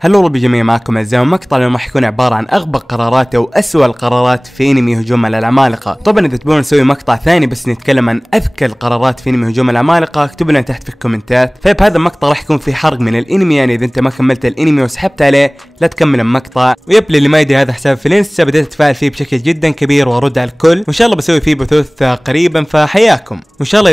هلا والله بجميع معكم أعزائي مقطع اليوم راح يكون عبارة عن أغبى قرارات أو اسوء القرارات في انمي هجوم على العمالقه طبعا إذا تبون نسوي مقطع ثاني بس نتكلم عن أذكى القرارات في انمي هجوم العمالقه اكتبوا لنا تحت في ال comment ات. فبهذا المقطع راح يكون في حرق من الإنمي يعني إذا أنت ما كملت الإنمي وسحبت عليه لا تكمل المقطع. ويب اللي ما يدري هذا حساب في الإنستا بديت أتفاعل فيه بشكل جدا كبير وأرد على الكل. وإن شاء الله بسوي فيه بثوث قريبا فحياكم. وإن شاء الله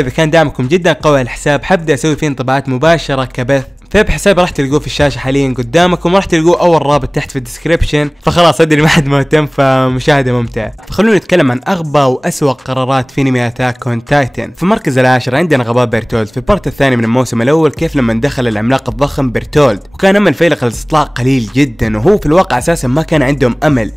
إذا كان دعمكم جدا قوي على الحساب حبدأ أسوي فيه انطباعات مباشرة ك بث فيب حسابي راح تلقوه في الشاشة حاليا قدامكم وراح تلقوه أول رابط تحت في ال description فخلاص أدري ما حد مهتم فمشاهدة ممتعة. فخلونا نتكلم عن أغبى وأسوأ قرارات في انمي Attack on Titan في المركز العاشر عندنا غباء بيرتولد. في البارت الثاني من الموسم الأول كيف لما دخل العملاق الضخم بيرتولد؟ وكان أمل فيلق الاستطلاع قليل جدا وهو في الواقع أساسا ما كان عندهم أمل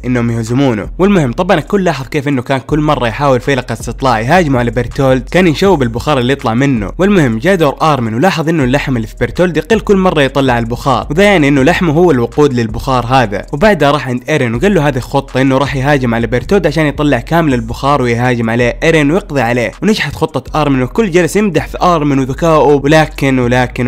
إنهم يهزمونه. والمهم طبعا الكل لاحظ كيف إنه كان كل مرة يحاول فيلق الاستطلاع يهاجموا على بيرتولد كان ينشوي بالبخار اللي يطلع منه. والمهم جاء دور آرمن ولاحظ إنه اللحم اللي في بيرتولد يقل كل مرة يطلع البخار. وده يعني إنه لحمه هو الوقود للبخار هذا. وبعدها راح عند إيرين وقال له هذه خطة إنه راح يهاجم على بيرتولد عشان يطلع كامل البخار ويهاجم عليه. إيرين ويقضي عليه. ونجحت خطة آرمن والكل جلس يمدح في آرمن وذكائه. ولكن ولكن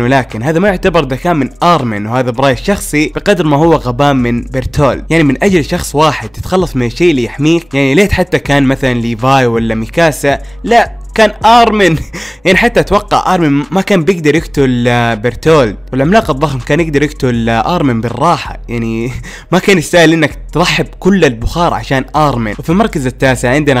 ولكن هذا ما يعتبر ذكاء من آرمن. وهذا برأيي الشخصي بقدر ما هو غباء من بيرتولد يعني من أجل شخص واحد تتخلص من الشيء اللي يحميك. يعني ليت حتى كان مثلا ليفاي ولا ميكاسا. لا كان ارمن يعني حتى أتوقع ارمن ما كان بيقدر يقتل آه، بيرتولد والعملاق الضخم كان يقدر يقتل آه، ارمن بالراحة. يعني ما كان يستاهل إنك تضحي بكل البخار عشان ارمن وفي المركز التاسع عندنا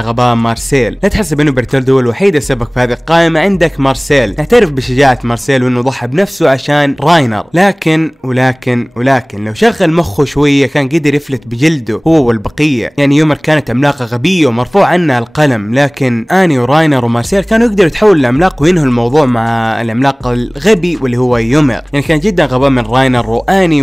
غباء مارسيل. لا تحسب انه بيرتولد هو الوحيد الغبي في هذه القائمة. عندك مارسيل. نعترف بشجاعة مارسيل وإنه ضحى بنفسه عشان راينر. لكن ولكن ولكن لو شغل مخه شوية كان قدر يفلت بجلده هو والبقية. يعني يومر كانت عملاقه غبية ومرفوع عنها القلم. لكن آني وراينر ومارسيل كانوا يقدروا يتحولوا لعملاق وينهوا الموضوع مع العملاق الغبي واللي هو يومر يعني كان جدا غباء من راينر وآني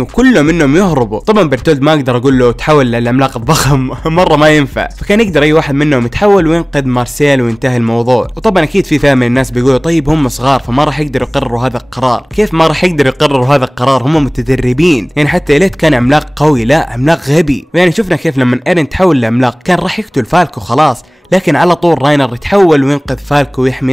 وكلهم إنهم يهربوا. طبعا بيرتولد ما أقدر أقول له تحول للعملاق الضخم مرة ما ينفع. فكان يقدر أي واحد منهم يتحول وينقذ مارسيل وينتهي الموضوع. وطبعا أكيد في فئة من الناس بيقولوا طيب هم صغار فما راح يقدروا يقرروا هذا القرار. كيف ما راح يقدروا يقرروا هذا القرار؟ هم متدربين. يعني حتى يا ليت كان عملاق قوي لا عملاق غبي. يعني شفنا كيف لما إيرين تحول لعملاق كان راح يقتل فالكو خلاص. لكن على طول راينر يتحول وينقذ فالكو ويحمي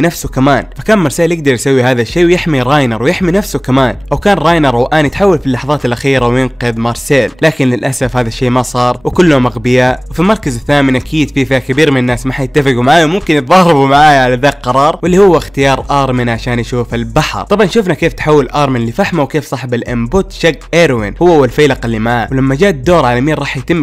نفسه كمان. فكان مارسيل يقدر يسوي هذا الشيء ويحمي راينر ويحمي نفسه كمان. أو كان راينر وآني يتحول في اللحظات الأخيرة وينقذ مارسيل. لكن للأسف هذا الشيء ما صار وكلهم أغبياء. وفي المركز الثامن أكيد في فئة كبير من الناس ما حيتفقوا معي وممكن يتضاربوا معي على ذا القرار واللي هو اختيار آرمن عشان يشوف البحر. طبعا شفنا كيف تحول آرمن لفحمة وكيف صاحبة الإنبوت شق إيروين هو والفيلق اللي معاه. ولما جاء الدور على مين راح يتم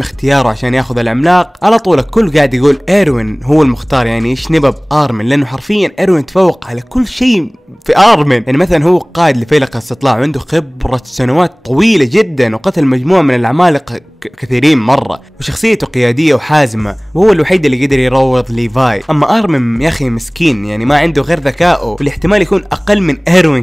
اختياره عشان ياخذ العملاق على طول الكل قاعد يقول إيروين هو المختار يعني إيش نبغى بأرمن؟ لأنه حرفيا إيروين تفوق على كل شيء في أرمن. يعني مثلا هو قائد لفيلق الاستطلاع وعنده خبرة سنوات طويلة جدا وقتل مجموعة من العمالقه كثيرين مرة. وشخصيته قيادية وحازمة وهو الوحيد اللي قدر يروض ليفاي. أما أرمن يا أخي مسكين يعني ما عنده غير ذكائه. والاحتمال يكون أقل من إيروين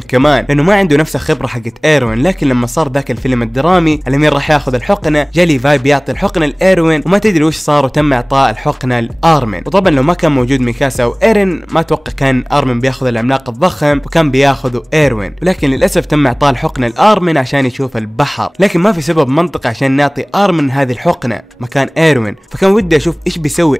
كمان لأنه ما عنده نفس الخبرة حقت إيروين. لكن لما صار ذاك الفيلم الدرامي على مين راح ياخذ الحقنة جا ليفاي بيعطي الحقنة لإيروين وما تدري وش صار وتم إعطاء الحقنة لأرمن. وطبعا لو ما كان موجود ميكاسا أو ايرين ما أتوقع كان أرمن بياخذ العملاق الضخم وكان بياخذه إيروين. ولكن للأسف تم إعطاء الحقنة لأرمن عشان يشوف البحر. لكن ما في سبب منطقي عشان نعطي ارمن هذه الحقنة مكان إيروين. فكان ودي أشوف إيش بيسوي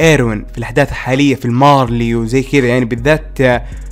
إيروين في الأحداث الحالية في المارلي وزي كذا يعني بالذات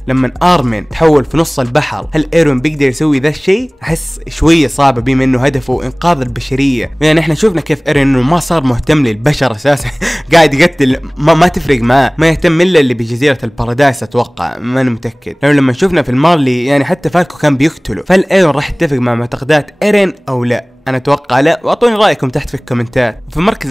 لما ارمن تحول في نص البحر هل إيروين بيقدر يسوي ذا الشيء؟ أحس شوية صعبه بما إنه هدفه إنقاذ البشرية. يعني إحنا شفنا كيف ايرين إنه ما صار مهتم للبشر أساسا. قاعد يقتل ما, ما تفرق معاه. ما يهتم إلا اللي بجزيرة البارادايس أتوقع ما أنا متأكد. لأنه لما شفنا في المارلي يعني حتى فالكو كان بيقتله. فهل إيروين راح يتفق مع معتقدات ايرين أو لا؟ أنا أتوقع لا. وأعطوني رأيكم تحت في ال comment ات. في المركز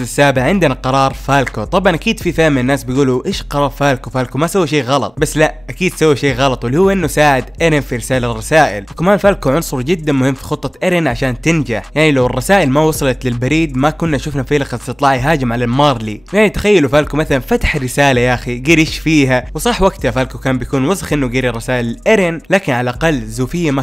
السابع عندنا قرار فالكو. طبعا أكيد في فئة من الناس بيقولوا إيش قرار فالكو؟ فالكو ما سوى شيء غلط. بس لا أكيد سوى شيء غلط واللي هو إنه ساعد ايرين في إرسال الرسائل. وكمان فالكو عنصر جدا مهم في خطة ايرين عشان تنجح. يعني لو الرسائل ما وصلت للبريد ما كنا شفنا فيلق استطلاع يهاجم على المارلي يعني تخيلوا فالكو مثلا فتح رساله يا أخي قرى إيش فيها؟ وصح وقتها فالكو كان بيكون وسخ إنه قرى رسائل ايرين لكن على الأقل زوفيا ما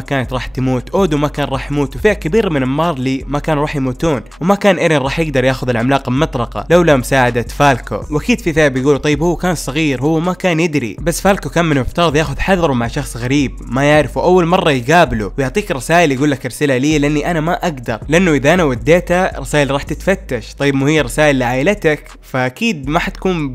كانت راح تموت أودو ما كان راح يموت وفئة كبيرة من المارلي ما كانوا راح يموتون. وما كان ايرين راح يقدر يأخذ العملاق المطرقه لولا مساعدة فالكو. وأكيد في فئة بيقولوا طيب هو كان صغير هو ما كان يدري. بس فالكو كان من المفترض ياخذ حذره مع شخص غريب ما يعرفه أول مرة يقابله ويعطيك رسائل يقول لك ارسلها لي لأني أنا ما أقدر لأنه إذا أنا وديتها رسائل راح تتفتش. طيب مو هي رسائل لعائلتك؟ فأكيد ما حتكون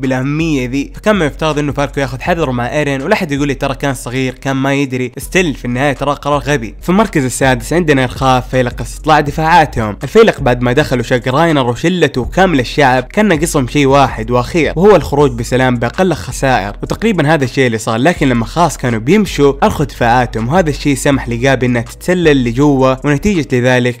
بالأهمية ذي. فكان من المفترض إنه فالكو ياخذ حذره مع إيرين ولا حد يقول لي ترى كان صغير كان ما يدري. still في النهاية ترى قرار غبي. في المركز السادس عندنا إرخاء فيلق استطلاع دفاعاتهم. الفيلق بعد ما دخلوا شق راينر وشلته وكامل الشعب كان ناقصهم شيء واحد وأخير وهو الخروج بسلام بأقل خسائر. وتقريبا هذا الشيء اللي صار لكن لما خلاص كانوا بيمشوا ارخوا دفاعاتهم وهذا الشيء سمح لجابي إنها تتسلل لجوا ونتيجة لذلك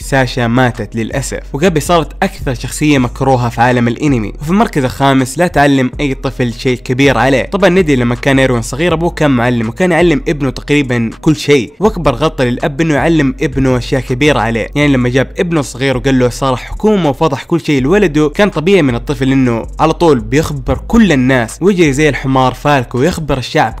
ساشا ماتت للأسف. وجابي صارت أكثر شخصية مكروهة في عالم الأنمي. وفي المركز الخامس لا تعلم أي طفل شيء كبير عليه. طبعا ندري لما كان ايروين صغير أبوه كان معلم وكان يعلم ابنه تقريبا كل شيء. وأكبر غلطة للأب إنه يعلم ابنه أشياء كبيرة عليه. يعني لما جاب ابنه الصغير وقال له صار حكومة وفضح كل شيء لولده كان طبيعي من الطفل إنه على طول بيخبر كل الناس ويجري زي الحمار فالكو ويخبر الشعب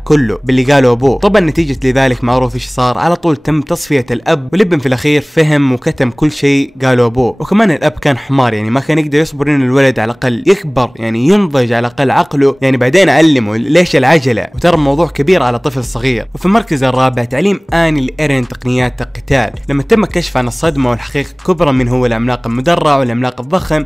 كله. باللي قاله أبوه طبعا نتيجة لذلك معروف إيش صار؟ على طول تم تصفية الأب والابن في الأخير فهم وكتم كل شيء قاله أبوه. وكمان الأب كان حمار يعني ما كان يقدر يصبر إن الولد على الأقل يكبر يعني ينضج على الأقل عقله يعني بعدين أعلمه ليش العجلة. وترى الموضوع كبير على طفل صغير. وفي المركز الرابع تعليم آني لايرين تقنيات القتال. لما تم الكشف عن الصدمة والحقيقة كبرى من هو العملاق المدرع والعملاق الضخم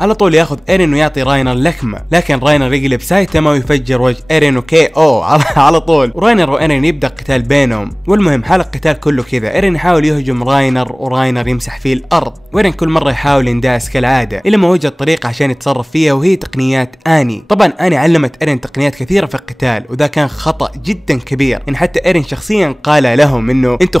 على طول يأخذ إيرين ويعطي راينر لكمة. لكن راينر يقلب سايتاما ويفجر وجه إيرين وكي أو على طول. وراينر وإيرين يبدأ قتال بينهم. والمهم حال القتال كله كذا. إيرين يحاول يهجم راينر وراينر يمسح فيه الأرض. وإيرين كل مرة يحاول ينداس كالعادة الا ما وجد طريقة عشان يتصرف فيها وهي تقنيات آني. طبعا آني علمت إيرين تقنيات كثيرة في القتال وذا كان خطأ جدا كبير. إن حتى إيرين شخصيا قال لهم إنه أنتم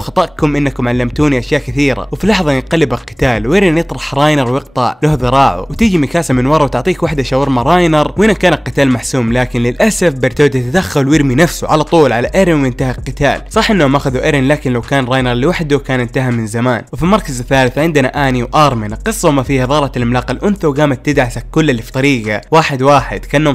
خطأكم إنكم علمتوني أشياء كثيرة. وفي لحظة ينقلب القتال وايرين يطرح راينر ويقطع له ذراعه. وتيجي ميكاسا من ورا وتعطيك واحدة شاورما راينر. وهنا كان القتال محسوم؟ لكن للأسف بيرتولد يتدخل ويرمي نفسه على طول على ايرين وانتهى القتال. صح إنهم أخذوا ايرين لكن لو كان راينر لوحده كان انتهى من زمان. وفي المركز الثالث عندنا آني وآرمن. القصة وما فيها ظهرت العملاق الأنثى وقامت تدعس كل اللي في طريقه. واحد واحد كأنهم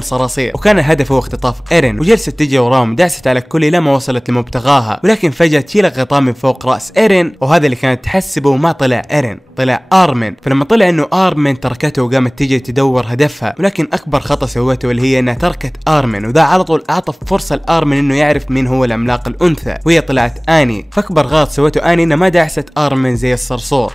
صراصير. وكان الهدف هو اختطاف ايرين وجلست تجي وراهم دعست على الكل إلى ما وصلت لمبتغاها. ولكن فجأة تشيل الغطاء من فوق رأس ايرين وهذا اللي كانت تحسبه وما طلع ايرين طلع ارمن فلما طلع إنه ارمن تركته وقامت تجي تدور هدفها. ولكن أكبر خطأ سوته اللي هي إنها تركت ارمن وذا على طول أعطى فرصة لارمن إنه يعرف مين هو العملاق الأنثى. وهي طلعت اني فأكبر غلط سوته اني إنها ما دعست ارمن زي الصرصور.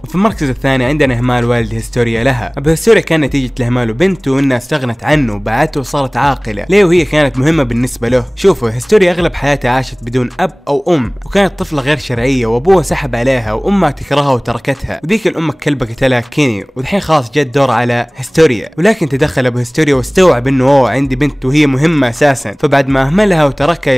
وفي المركز الثاني عندنا إهمال والد هستوريا لها. أبو هستوريا كان نتيجه لإهماله بنته انها استغنت عنه وبعته وصارت عاقلة. ليه؟ وهي كانت مهمة بالنسبة له. شوفوا هستوريا أغلب حياتها عاشت بدون أب أو أم. وكانت طفلة غير شرعية وأبوها سحب عليها وأمها تكرهها وتركتها. وذيك الام الكلبه قتلها كيني. ودحين خلاص جت دور على هستوريا. ولكن تدخل أبو هستوريا واستوعب إنه اوه عندي بنت وهي مهمة أساسا. فبعد ما أهملها وتركها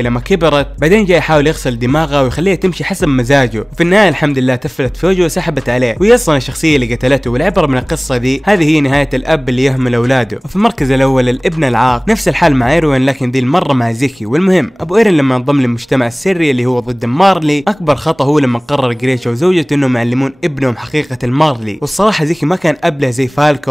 إلى ما كبرت بعدين جاي يحاول يغسل دماغها ويخليها تمشي حسب مزاجه. وفي النهاية الحمد لله تفلت في وجهه وسحبت عليه. وهي أصلا الشخصية اللي قتلته. والعبره من القصة دي هذه هي نهاية الأب اللي يهمل أولاده. وفي المركز الأول الابن العاق. نفس الحال مع إيروين لكن ذي المرة مع زيكي. والمهم أبو ايرين لما انضم للمجتمع السري اللي هو ضد مارلي أكبر خطأ هو لما قرر جريشا وزوجته انهم يعلمون ابنهم حقيقة المارلي. والصراحة زيكي ما كان أبله زي فالكو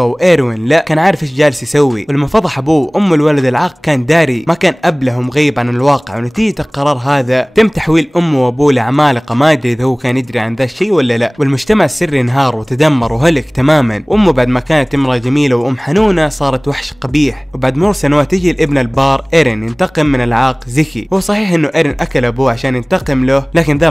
وايروين لا كان عارف إيش جالس يسوي. ولما فضح أبوه وأم الولد العاق كان داري. ما كان ابله ومغيب عن الواقع. ونتيجة القرار هذا تم تحويل أمه وأبوه لعمالقة. ما أدري إذا هو كان يدري عن ذا الشيء ولا لا. والمجتمع السري انهار وتدمر وهلك تماما. وامه بعد ما كانت امرأة جميلة وأم حنونة صارت وحش قبيح. وبعد مرور سنوات يجي الابن البار إيرين ينتقم من العاق زيكي. هو صحيح إنه إيرين أكل أبوه عشان ينتقم له لكن ذا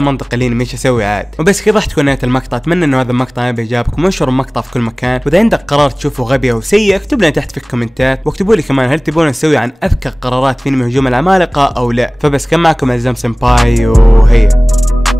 منطق اللي مش أسوي عاد. وبس كذا راح تكون نهاية المقطع؟ أتمنى إنه هذا المقطع بيعجبكم وانشروا المقطع في كل مكان وإذا عندك قرار تشوفه غبي أو سيء اكتب لنا تحت في الكومنتات واكتبوا لي كمان هل تبون نسوي عن اذكى قرارات في انمي هجوم العمالقه أو لا. فبس كان معكم عزام سمباي وهيا.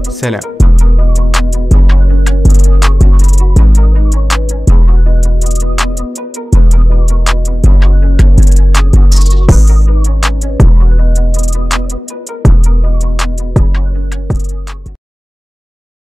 سلام.